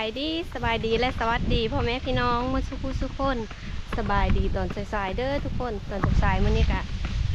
ายดีสบายดีและสวัสดีพ่อแม่พี่น้องมาสุขุสุกคนสบายดีตอนสายๆเด้อทุกคนตอนสายๆมื้อนี้กะ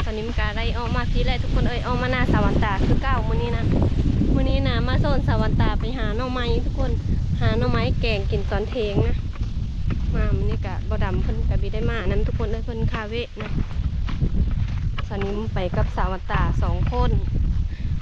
ตอนนี้มันกะได้ออกมาพี่เลยทุกคนเอ้ยออกมาหน้าสาวันตาคือเก้ามื้อนี้นะมื้อนี้นะมาโซนสาวันตาไปหาหน่อไม้ทุกคนหาหน่อไม้แกงกินตอนเทงนะมามื้อนี้กะบ่ดำเพิ่นกะบิได้มานํทุกคนเอ้ยเพิ่นคาเวะนะตอนนี้มันไปกับสาวันตาสองคน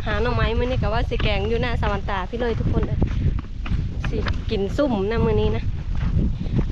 หาหน่อไม้มื้อนี้กะว่าสิแกงอยู่หน้าสาวันตาพี่เลยทุกคนเอ้ย สิกินซุ่มนะมือนี้นะ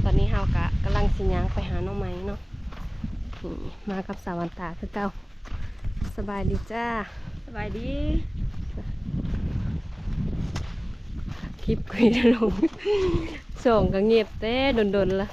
ตอนนี้เฮากะกำลังสิย่างไปหาหน่อไม้เนาะนี่มากับสาวันตาคือเก่าสบายดีจ้า สบายดี คลิปคุยลงส่งก็เงียบแต่ดนๆละ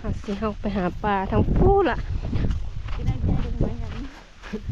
หาสิเฮาไปหาปลาทั้งผู้ละที่ได้แค่ดึงไว้ครับ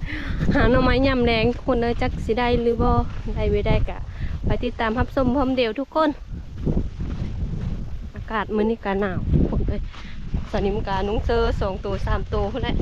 หาหน่อไม้ยำแรงทุกคนเอ้ยจักสิได้หรือบ่ได้ไม่ได้กะไปติดตามรับชมพร้อมเดียวทุกคน อากาศมื้อนี้กาหนาวทุกคนเอ้ยตอนนี้มันกานุ่งเซอสองตัวสามตัวพุ่นแหละ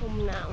ลมหนาว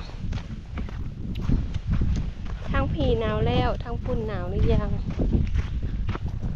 ทั้งพีหนาวแล้วทั้งปุ่นหนาวหรือยัง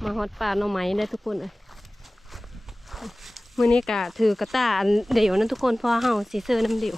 มาฮอดป่าหน่อไม้ได้ทุกคนเอ้ย มื้อนี้กะถือกระตาอันเดียวนะทุกคนเพราะว่าเฮาสิเซอร์น้ำเดียว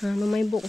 หาหน่อไม้บุก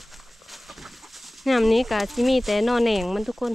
งามนี้กะสิมีแต่นอแหน่งมันทุกคน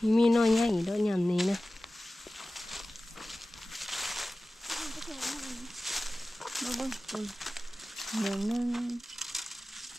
มีมีหนอใหญ่ด้วยยามนี้นะมาเบิ่งเบิ่งเหนียวนึ่ง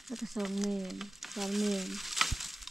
แล้วก็สองเหนียสามเหนียว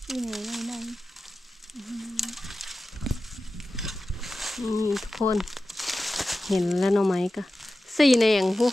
สี่เหนียวในใน นี่ทุกคนเห็นแล้วหน่อไม้ก็สี่แหน่งพวก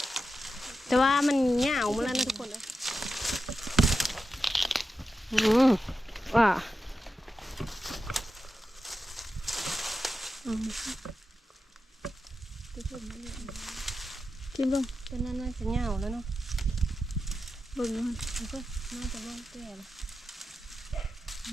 แต่ว่ามันเหงามาแล้วนะทุกคนนะอืมว่าอืมที่เพิ่มมาเนี่ยที่เบิ่งตัวนั้นน่าจะเหงาแล้วเนาะบิ่งมันแล้วก็น่าจะว่างแก่แล้ว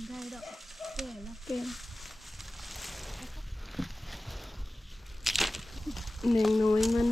ได้ดอกแก่แล้วเป็น แมงน้อยมัน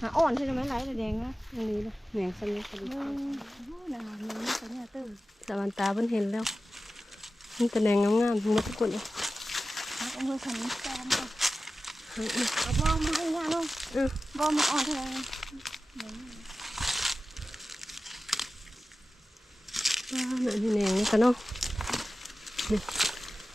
หาอ่อนใช่ไหมไหลแต่แดงนะอันนี้นะแมงสลิดสลิดเบิ่งโอ้น่ะเหนียวนี่ก็เนี่ยเติมสวรรตาเพิ่นเห็นแล้วมันแสดงงามๆทั้งหมดทุกคนเลยหักเอามือขันแซมก่อนหักมาเอาบ่มาให้ย่าลูกเออบ่มาอ่อนเท่าไหร่ว้าวนั่นนี่แนงนี่กันเนาะนี่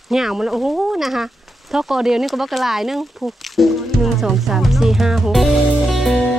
เหงามันแล้วโอ้โหนะฮะ ทอกอเดียวนี่ก็บักกะลายหนึงผูกหนึ่งสองสามสี่ห้าหก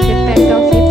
เจ็ดแปดเก้าสิบ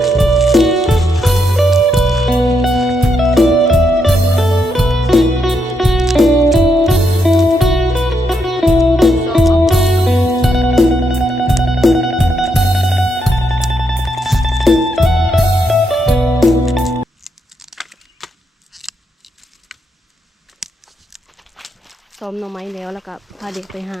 ด็กไปหา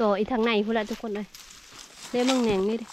ต่ออีกทางในพูดละทุกคนเลยเล่มังแหนงนี่ดิ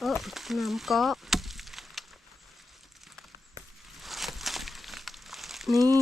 เออน้ำก็นี่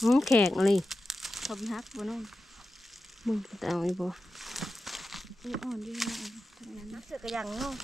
หืมแขกเลยสมฮักบ่น้องมึงจะเอาอีกบ่อืออ่อนอยู่นะทางนั้นนะเสือกระยังน้อง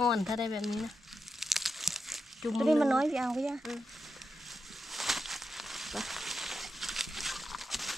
อ่อนถ้าได้แบบนี้นะ จุ่มตัวนี้มันน้อยพี่เอาก็ย่า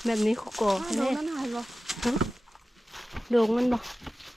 แบบนี้เขาก่ออ้าวโดแน่นนั่นหายบ่โด่งมันบ่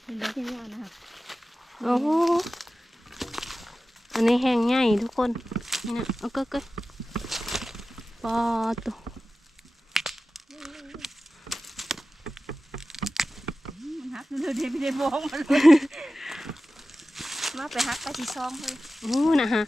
เห็นแล้วที่นี่นะครับโอ้โหอันนี้แห้งใหญ่ทุกคน นี่นะเอาก็ก็ปอตัวมันหักเลยเดี๋ยวไม่ได้บอกมันเลยมาไปหักไปที่ซองเลยโอ้นะฮะ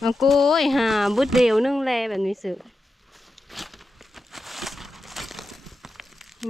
เอาโก้ยหาบุดเดียวนึ่งแลแบบนี้สึ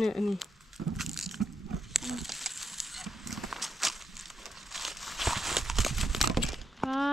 นี่ยนี่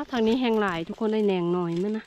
ทางนี้แห้งหลายทุกคนได้แหนงหน่อยมั้ยนะ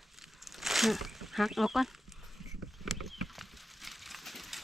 นะหักเอาก่อน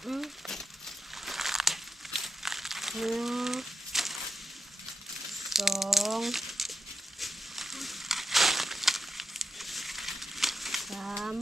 อืมหนึ่งสองสาม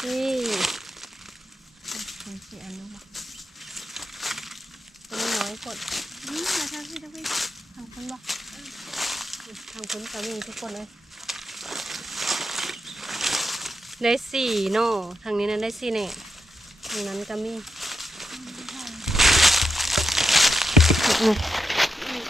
สี่ เป็นสีอันนู้นบ่ ตัวน้อยกด นี่นะครับพี่ต้องไป ทางคนบ่ทางคนก็มีทุกคนเลย ได้สี่เนาะทางนี้นั้นได้ สี่เนี่ยทางนั้นก็มี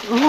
โอ้โห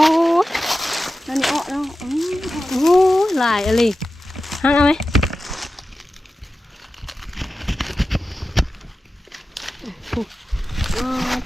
แล้วนี่อ้อแล้วโอ้โหหลายอะไรหักเอาไหม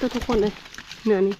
ตัวทุกคนเลยเนื้อนี่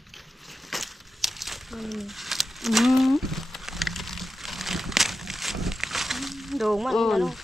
โด่งมากเลยนะลูก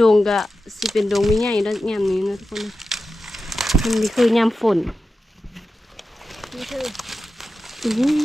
ดงก็สิเป็นโดงไม่ใหญ่แล้วยามนี้นะทุกคนนะมันนี่คือยามฝนนี่คืออื้อหือ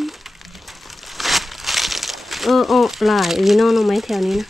เออเออหลายอันนี้น้องน้องไม้แถวนี้นะ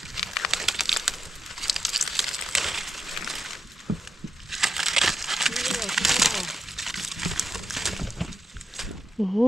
โอ้โห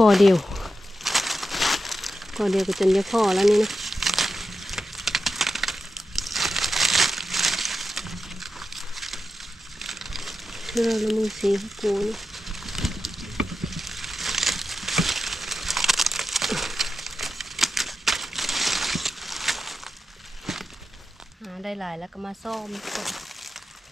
ก่อเดียวก่อเดียวก็จนจะพอแล้วนี่นะ เชื่อแล้วมึงสีกูนี่หาได้หลายแล้วก็มาซ่อมก่อน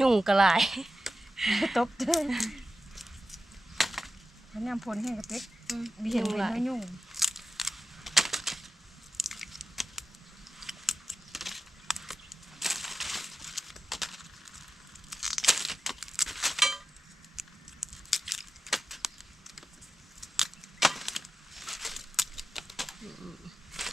ยุ่งกระหลายตบเลยพยายามพลแห้งกับเป๊ก เห็นยุ่งเป็นหลายน้อยยุ่ง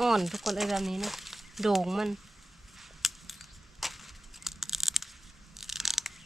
อ่อนทุกคนไอ้แบบนี้นะโด่งมัน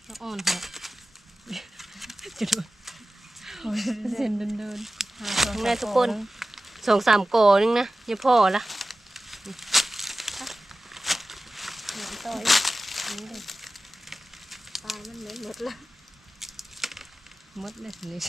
แล้วอ่อนเหรอจะดู เส้นเดินเดิน ยังไงทุกคนสองสามโกนึงนะอย่าพ่อละต่อยนี่เลยปลายมันเหม็นหมดละหมดเลยนี่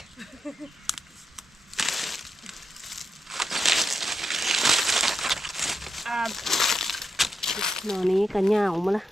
หนอนี้กันยาวมาละ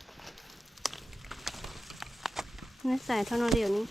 นี่ใส่เท่านั้นเดียวนี้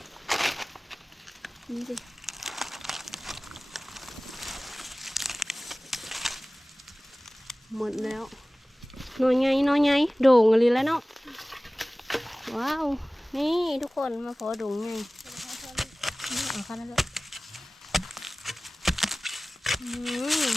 นี่ดิ หมดแล้วหน่อยไงหน่อยไงโด่งอะไรแล้วเนาะว้าวนี่ทุกคนมาขอโด่งไงเอาคันนั้นเลยอืม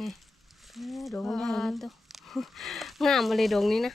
นี่โด่งว้าใหญ่ตัวงามมาเลยโด่งนี้นะ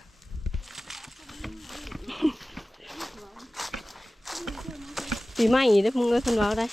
ปีใหม่ได้อมึงเอ้ยคนว้าวได้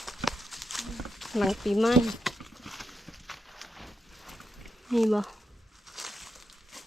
หลังปีใหม่นี่บ่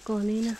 ก่อนนี้นะ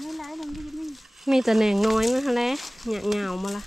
ไม่ร้ายลงดีนี่มีแต่แหน่งน้อยมาฮะแหล้วหยาเหงามาละ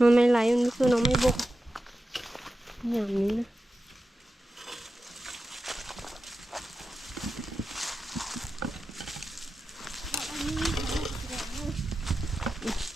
มันไม่ไหลมันคือน้องไม่บกอย่างนี้นะ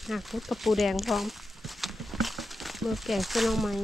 หนักพุดกระปูแดงพร้อมเมื่อแก่เส้นน้องไม้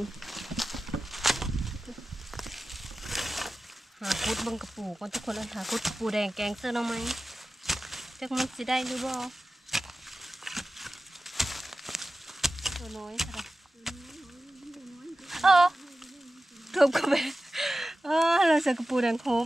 หาพุ ดคุดเบังกระปูก่อนทุกคนเลยหาคุดกระปูแดงแกงเสื้อหน่อไม้จักมันสิได้หรือบ่ตัวน้อยค่ะเออทุบเข้าไปเออเราใส่กระปูแดงครบ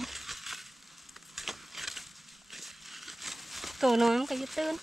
ตัวน้อยมันก็ยึดตื้น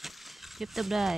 ยึดตับได้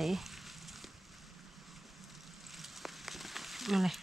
นั่นแหละ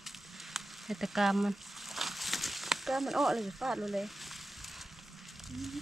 ใส่ตะกร้ามมันก็มันอ้อเลยฟาดเลยเลยอืม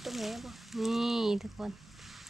ตัวแม่บ่นี่ทุกคน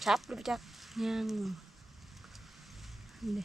ชับหรือจักย่างอันเด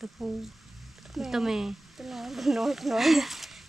ตะปูตัวแม่ตัวน้อยตัวน้อยตัวน้อย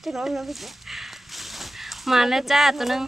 ตัวน้อยตัวน้อยไปสิมาแล้วจ้าตัวนึง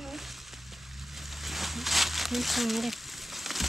นี่ตรงนี้เด็ก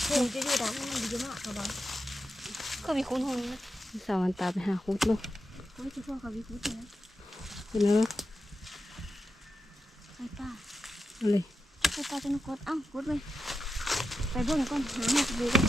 โอ้ยจะอยู่ดังมันดีมากครับบอลก็มีคุ้นหุ่นนะสาววันตาไปหาคุดลูกโอ้ยจะพ่อเขาวิคุตนะเห็นแล้วไปป้าเอาเลย ไปป้าจะนกดเอ้ากุดไปไปเบิ่งก่อนหาหมกดูก่อน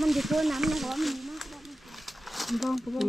มันจะเพิ่มน้ำนะเพราะมันมีมากบอกมันบ้องปะบ้อง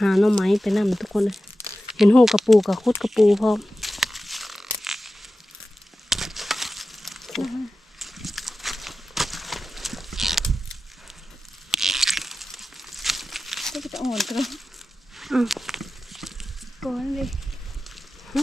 หาหน่อไม้ไปน้ำทุกคนเลยเห็นหูกระปูกับคุดกระปูพร้อม ก็จะอ่อนตัว อือ ก่อนเลยฮะ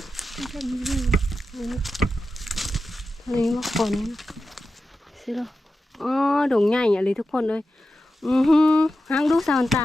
แค่นี้เลย เท่านี้มาก่อนนี้นะสิเหรออ๋อดงใหญ่อะไร ทุกคนเลย อือฮึหางดูสาวันตา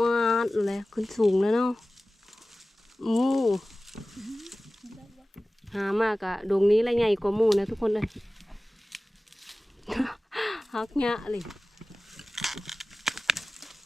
ว้าดเลยขึ้นสูงแล้วเนาะอู้หามากอะดวงนี้ละใหญ่กว่ามูนะทุกคนเลยฮักเงะเลย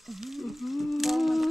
อือหือ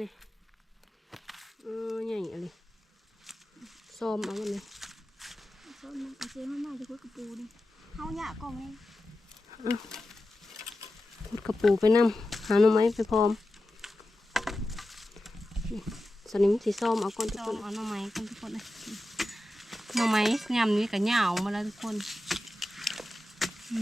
นี่เออใหญ่อะไรซ้อมเอามันเลยซ้อมันเอาเซมาใหม่จะคุยกับปูนี่ เฮาหยาก่อนไงขุดกระปูไปนำหาหน่อไม้ไปพร้อมนี่สนิมสีส้มเอาก่อนทุกคนเอาหน่อไม้ก่อนทุกคนเลยหน่อไม้ยำนี้กับเหยาวมาแล้วทุกคน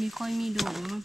มีค่อยมีดงมั้ง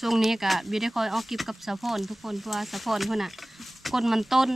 ช่วงนี้กะบีได้คอยออกกิบกับสะพอนทุกคนเพราะว่าสะพอนเพื่อนอะก้นมันต้น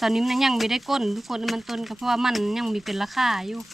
ตอนนี้มันยังไม่ได้ก้นทุกคนมันต้นก็เพราะว่ามันยังมีเป็นราคาอยู่ขาดตกตาม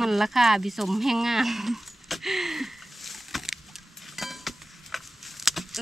มันราคาบิสมแห้งงาม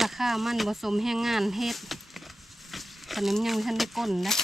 ราคามันบสมแห้งงานเฮ็ดตอนนี้มันยังไม่ทันได้ก้นนะ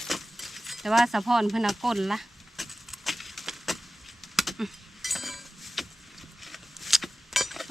แต่ว่าสะพอนเพิ่นเอาก้นละ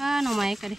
อ่าหน่อไม้ก็ดิ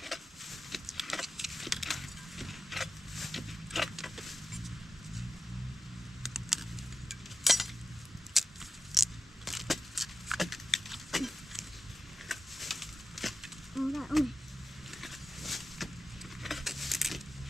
เอาได้เอา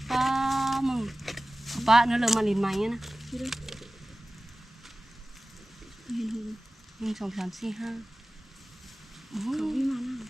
ป้ามึงป้าเนื้อเริ่มมาลินไหมอะนะ ทีเลย เห็นหูหนึ่งสองสามสี่ห้าโอ้โห เขาวิ่งมาหน้าเขา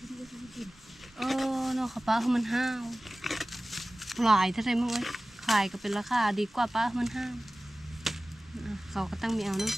ที่จะกินเออเนาะค่ะป้าคือมันห้าวหลายเท่าไรมั้งเอ้ยขายก็เป็นราคาดีกว่าป้ามันห้าวเขาก็ตั้งมีเอาเนาะ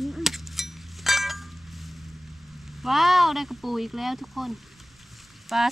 นี่อะว้าว ได้กระปูอีกแล้วทุกคนป้า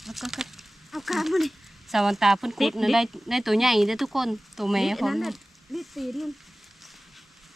สแล้วก็ก็เอากามมาเลยสาวันตาเพิ่นขุดนะได้ได้ตัวใหญ่ได้อทุกคนตัวแม่พร้อมนั่นน่ะรีดตีนมัน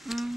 อืม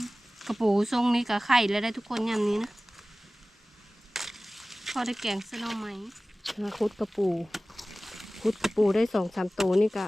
กระปูทรงนี้กับไข่แล้วได้ทุกคนยำนี้นะ พอได้แกงเสนอไหมคุดกระปู คุดกระปูได้สองสามตัวนี่กะ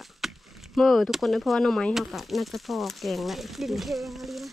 เมื่อทุกคนนะเพราะว่าหน้องไม้เขากะน่าจะพอแกงแหละดินเคงอะไรนะ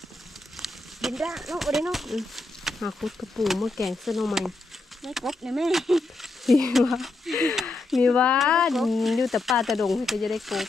ดินด่าเนาะเอาได้เนาะหาคุดกระปูเมื่อแกงเสนอไหมไม่กบเนี่ยแม่ มีว่ามีว่าอยู่แต่ป่าแต่ดงก็จะได้กบ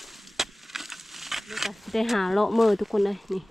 แล้วก็ได้หาเลาะเมื่อทุกคนเลยนี่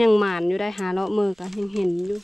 ยังหมานอยู่ได้หาเลาะเมื่อกันยังเห็นอยู่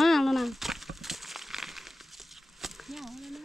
มากแล้วนะ เหงาเลยนะ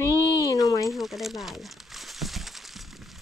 นี่หน้องไม้เขาย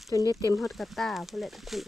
จนได้เต็มฮอตกระต้าพอแหละทุกคน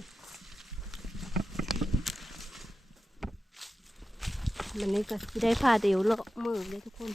วันนี้ก็ได้พาเดียวเลาะเมื่อเลยทุกคน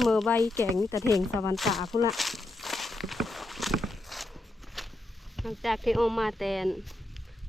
เมื่อใบแกงนี่แต่เถงสวรรค์ตาพุ่นละหลังจากที่ออกมาแต่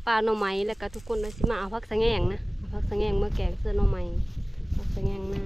ปลาหน่อไม้แล้วก็ทุกคนเลยสิมาเอาพักสะแงงนะพักสะแงงเมื่อแกงเสื้อหน่อไม้พักสะแงงหน้า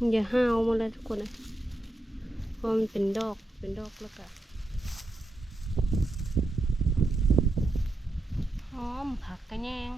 มันจะห้าวมาเลยทุกคนเลยเพราะมันเป็นดอกเป็นดอกแล้วก็หอมผักกระแยง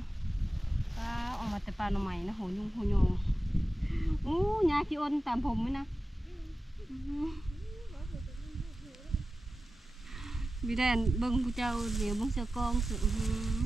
ปลาออกมาแต่ปลาหน่อไม้นะโหยุงโหยงอู้ยาขี้อ้นตามผมไหมนะมีแดนเบิ่งผู้เจ้าเดี๋ยวเบิ่งเสือกองสืออื้อหือ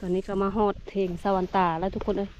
ตอนนี้ก็มาฮอดเทงสวรรค์ตาแล้วทุกคนเอ้ย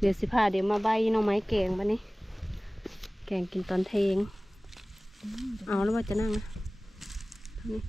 เดี๋ยวสิพาเดี๋ยวมาใบหน่อไม้แกงบัดนี้ แกงกินตอนเทง เอาแล้วว่าจะนั่งนะเท่านี้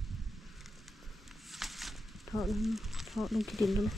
เทาะลงเทาะลงที่ดินแล้วนะ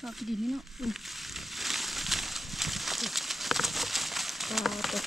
ชอบดินนี่เนาะก็จะ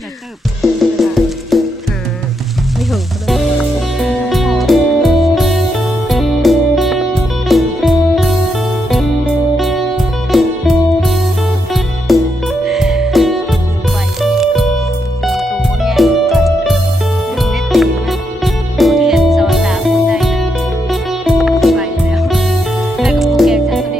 แต่เติบ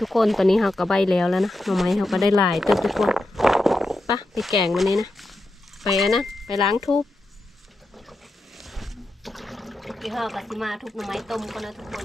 ทุกคนตอนนี้เราก็ใบแล้วแล้วนะหน่อไม้เราก็ได้หลายเติมทุกคนปะไปแกงวันนี้นะ ไปนะไปล้างทุบพี่เฮากับสิมาทุบหน่อไม้ต้มก่อนนะทุกคน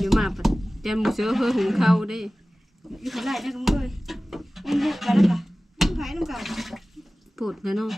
เดี๋ยวมาปะเตรียมหมูเสือเพื่อหุงข้าวได้อยู่คนไรได้ก็มึงเลยมึงเรียกไปแล้วปะมึงไผ่น้ำเก่าปวดแล้วเนาะ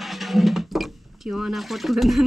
คิดว่าอนาคตเป็นนั้น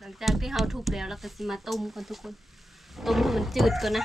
หลังจากที่เราทุบแล้วเรา ก็สิมาต้มก่อนทุกคน ต้มให้มันจืดก่อนนะ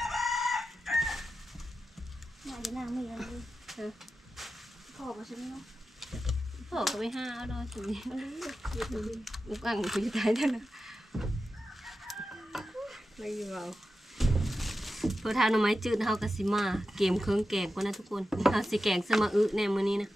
มาจะนั่งไม่ยังเลยเออพ่อมาใช่ไหมเนาะพ่อก็ไปห้าเอาดอกสิลูกอ่างกูจะตายแล้วนะไม่อยู่เอาเพื่อทานหน่อไม้จืดเฮาก็สิมาเกมเครื่องแกงก่อนนะทุกคนนี่เฮาสิแกงเสมออึแน่มื้อนี้นะ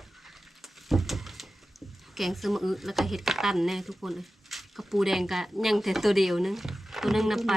แกงเสมออึแล้วก็เห็ดกระตันแน่ทุกคนเลยกระปูแดงก็ยังแต่ตัวเดียวนึง ตัวนึงน่ะไป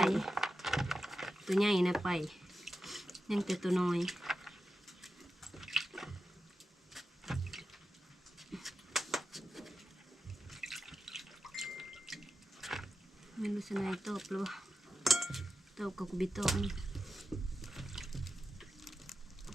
ตัวใหญ่น่ะไป ยังแต่ตัวน้อยไม่รู้สนายตอบหรือเปล่าตอบกับกูบิตอบนี่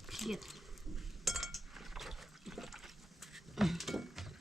เครียด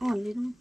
อ่อนเลยเนาะ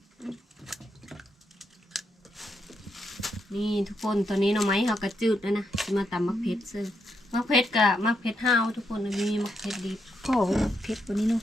นี่ทุกคนตอนนี้หน่อไม้เขากระจืดแล้วนะจะมาตำมักเพชรซึ่งมักเพชรกับมักเพชรห้าวทุกคนมีมักเพชรดิบพ่อเพชรวันนี้เนาะ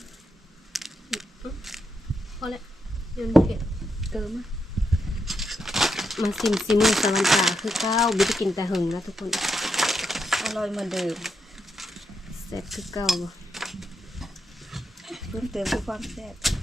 พอแล้วเดี๋ยวเพชรเติมมามาสิมซิมือสวรรค์ตาคือเก้าบิจะกินแต่หึงนะทุกคน อร่อยเหมือนเดิมเสร็จคือเก้าบ่เพิ่มเติมคือความแซ่บตอ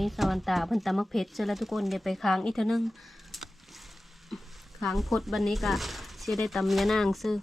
นี้สวรรตาเพิ่นตามักเพชรเสร็แล้วทุกคนเดี๋ยวไปค้างอีกเท่านึงค้างพดวันนี้ก็เสียได้ตำเมียนางซื้อ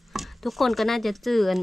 ทุกคนก็น่าจะจืด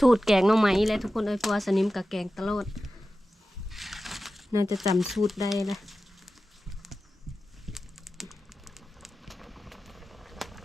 สูตรแกงน้องไหมและทุกคนเลยเพราะสนิมกับแกงตลอดน่าจะจำสูตรได้นะ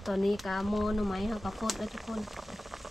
ตอนนี้กาโมน้อไม้เขาก็ะพดแล้วทุกคน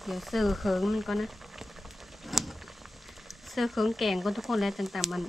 เดี๋ยวเสือเขิงมันก่อนนะเสือเขิงแกงก่นทุกคนแล้วจังแต่มัน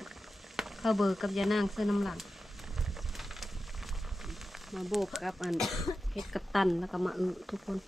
ข้าวเบอร์กับยานางเสื้อน้ำหลัง มาโบกกับอันเฮ็ดกับตันแล้วก็มาอึทุกคน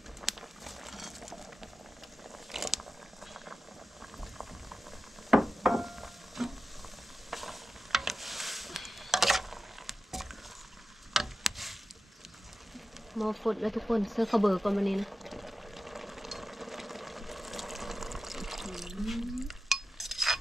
มอฟุดแล้วทุกคนเสื้อข้าเบอร์ก่อนวันนี้นะ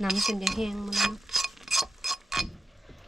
น้ำจนจะแห้งมาแล้วนะ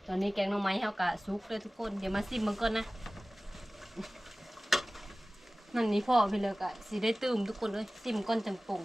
ตอนนี้แกงหน่อไม้เฮากะซุกเลยทุกคน เดี๋ยวมาซิมมันก่อนนะ นั่นนี่พ่อพี่เลยกะสิได้ตื่มทุกคนเลยซิมก่อนจังปรุง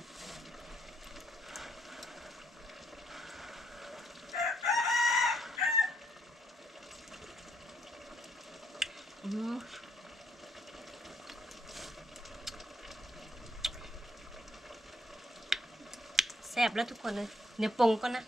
แซ่บแล้วทุกคนเลย เดี๋ยวปรุงก่อนนะ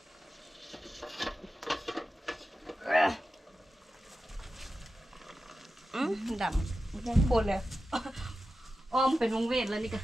อืม ดำปวดเลยอ้อมเป็นวงเวทแล้วนี่ก็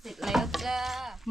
เสร็จแล้วจ้า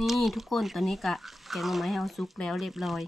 นี่ทุกคนตอนนี้กะแกงหน่อไม้เราสุกแล้วเรียบร้อย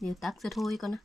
เดี๋ยวตักสะทุยก่อนนะ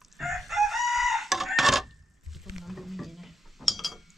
ต้มน้ำดูมีนะ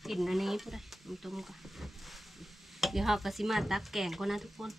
กลิ่นอันนี้พูดได้ต้มต้มก่อนเดี๋ยวเราก็สิมาตักแกงก่อนนะทุกคน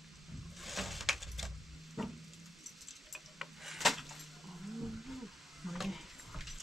มือ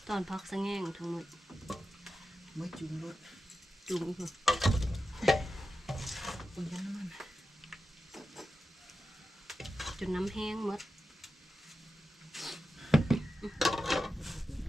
ตอนพักสะแง่งทั้งหมด มือจุ่มรถจุ่มคือปุ่นยันน้ำมันจนน้ำแห้งหมด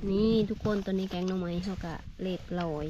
นี่ทุกคนตอนนี้แกงหน่อไม้เขากะเล็ดลอย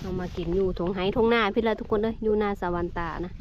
เรามากินอยู่ทงไห้ทงหน้าพี่ละทุกคนเลยอยู่หน้าสวรรค์ตานะ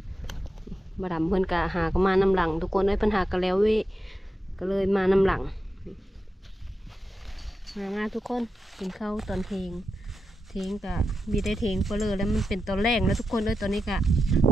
บดำเพื่อนกะหาก็มานำหลัง ทุกคนเลยเพิ่นหากันแล้วเว้ยก็เลยมานำหลังมามาทุกคนกินข้าวตอนเทง เทงกะมีได้เทงเพอเลยแล้วมันเป็นตอนแรกแล้วทุกคนเลยตอนนี้กะ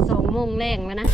สองโมงแรงแล้วนะ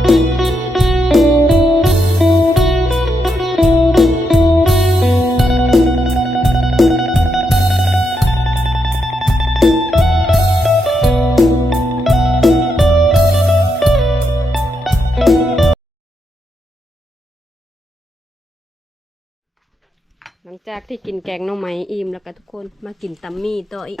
จากที่กินแกงหน่อไม้อิ่มแล้วก็ทุกคนมากินตัมมี่ต่ออีก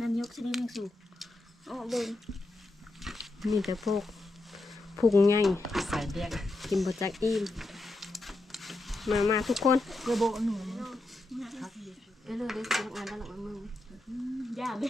น้ำยกชนิดหนึงสู่อ๋อเบิ่งมีแต่พวกพุงใหญ่ใส่แดงกินบจากอิ่มมามาทุกคนกระโบหนูเอ้ยเลยได้สิงานด้านหลังมันมึงย่าไหม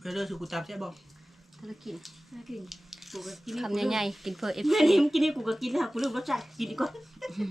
เรื่อยๆสุกุตามใช่บอกถ้าเรากินน่ากินกูก็กินคำใหญ่ๆกินเพื่อเอฟแม่นี่มึงกินนี่กูก็กินแล้วกูลืมรสชาติกินดีกว่าอืม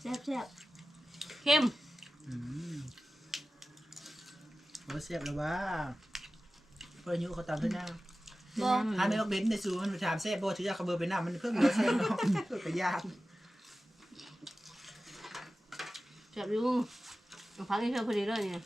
แซ่บแซ่บเข้มอืมว่าเสียบแล้วว่าเพื่อนยุเขาตามเพื่อนหน้าบอถ้าไม่ว่าเบนซ์ในซูมันไปถามเสียบบอกถือยาขบเบอร์ไปหน้ามันเพิ่มเราเสียบเนาะเพื่อกระยานจับอยูเอาพักให้เธอพอดีเลยเนี่ย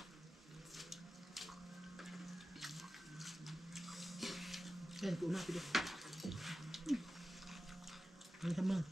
เล่นกูมากไปดู มันทำมึง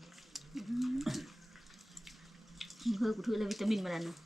เพื่อกูถือเลยวิตามินมาแล้วนะ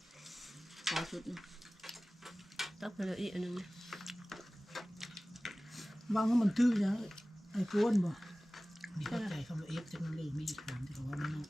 สขาวสุดนะตักไปเลยอีกอันหนึงนะบางก็มันตื้อนะไอ้กวนบ่มีเข้าใจคำว่าเอฟจะมันเลยมีถามที่เขาว่าไม่นอก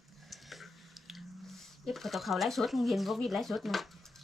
เย็บกับตัวเขาไล่สดมึงเห็นว่าวิดไล่สดนะ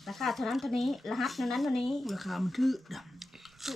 ราคาเท่านั้นเท่านี้รหัสเท่านั้นเท่านี้ราคามันตื้อด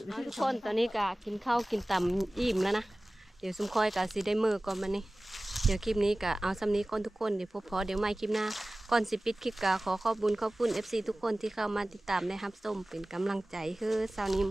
เอาทุกคนตอนนี้ก็กินข้าวกินต่ำอิ่มแล้วนะเดี๋ยวซุมคอยกับสิได้มือก่อนมานี่ เดี๋ยวคลิปนี้ก็เอาสำนี้ก่อนทุกคนเดี๋ยวพบพอเดี๋ยวไม่คลิปหน้าก่อนสิปิดคลิปกาขอขอบคุญขอบคุณ FC ทุกคนที่เข้ามาติดตามในฮับส้มเป็นกำลังใจให้สาวนิม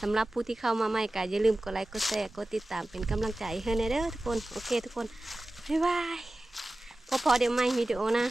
สำหรับผู้ที่เข้ามาใหม่ก็อย่าลืมกดไลค์กดแชร์กดติดตามเป็นกำลังใจให้ในเด้อทุกคนโอเค ทุกคนบ๊ายบายพบพอเดี๋ยวไม่วิดีโอนะ